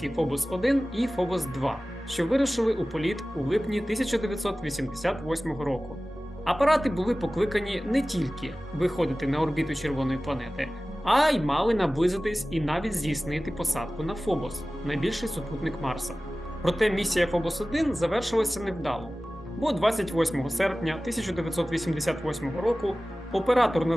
американський Фобос 1 і Фобос 2, що вирушили у політ у липні 1988 року. Апарати були покликані не тільки виходити на орбіту червоної планети, а й мали наблизитись і навіть здійснити посадку на Фобос, найбільший супутник Марса. Проте місія Фобос 1 завершилася невдало. Бо 28 серпня 1988 року оператор на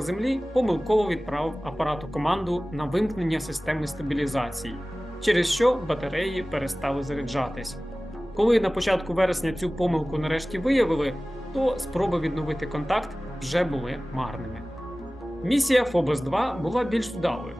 землі помилково відправив апарату команду на вимкнення системи стабілізації, через що батареї перестали заряджатись. Коли на початку вересня цю помилку нарешті виявили, то спроби відновити контакт вже були марними. Місія Фобос 2 була більш вдалою.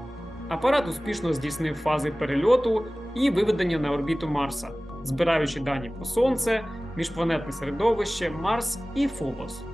Апарат успішно здійснив фази перельоту і виведення на орбіту Марса, збираючи дані про Сонце, міжпланетне середовище, Марс і Фобос.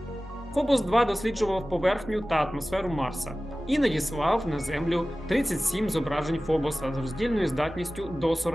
Фобос 2 досліджував поверхню та атмосферу Марса і надіслав на Землю 37 зображень Фобоса з роздільною здатністю до 40